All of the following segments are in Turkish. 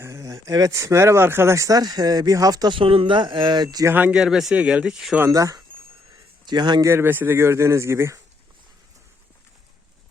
Ee, Evet merhaba arkadaşlar. Ee, Bir hafta sonunda e, Cihangir Besi'ye geldik. Şu anda Cihangir Besi'de gördüğünüz gibi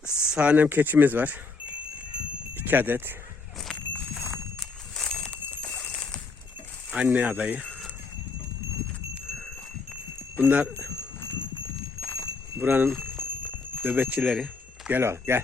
sanem keçimiz var. İki adet. Anne adayı. Bunlar buranın nöbetçileri. Gel oğlum gel.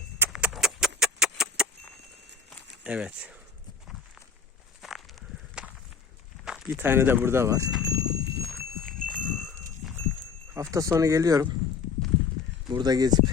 Evet. Bir tane de burada var. Hafta sonu geliyorum. Burada gezip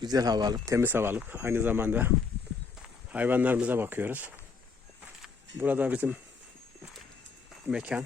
güzel hava alıp, temiz hava alıp aynı zamanda hayvanlarımıza bakıyoruz. Burada bizim mekan.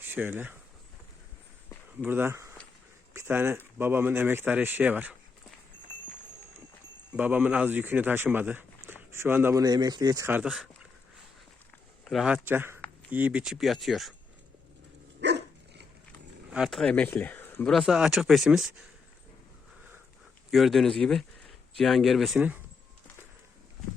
Şöyle. Burada bir tane babamın emektar eşeği var. Babamın az yükünü taşımadı. Şu anda bunu emekliye çıkardık. Rahatça yiyip içip yatıyor. Artık emekli. Burası açık besimiz. Gördüğünüz gibi Cihangir besinin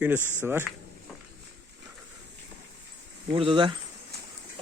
gün ısısı var. Burada da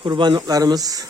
kurbanlıklarımız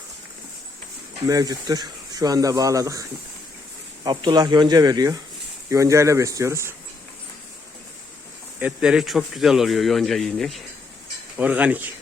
mevcuttur. Şu anda bağladık. Abdullah yonca veriyor. Yonca ile besliyoruz. Etleri çok güzel oluyor yonca yiyince. Organik.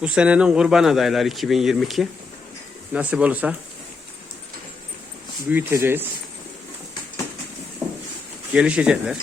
Bu senenin kurban adayları 2022. Nasip olursa büyüteceğiz. Gelişecekler.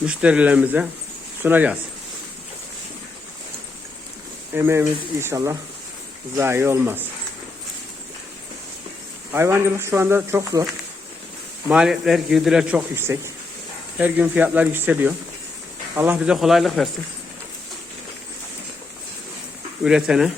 müşterilerimize sunacağız. Emeğimiz inşallah zayi olmaz. Hayvancılık şu anda çok zor. Maliyetler, girdiler çok yüksek. Her gün fiyatlar yükseliyor. Allah bize kolaylık versin. Üretene.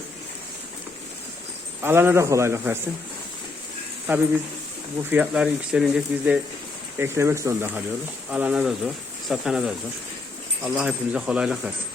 Alana da kolaylık versin. Tabii biz bu fiyatlar yükselince biz de eklemek zorunda kalıyoruz. Alana da zor, satana da zor. Allah hepimize kolaylık versin.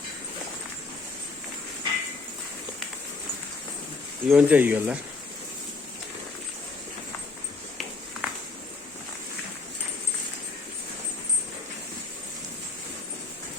Yonca yiyorlar.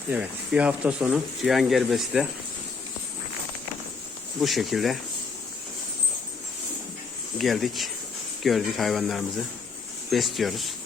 Evet, bir hafta sonu Cihangir Besi'de bu şekilde geldik, gördük hayvanlarımızı, besliyoruz.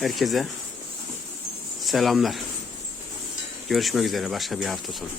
Herkese selamlar. Görüşmek üzere başka bir hafta sonu.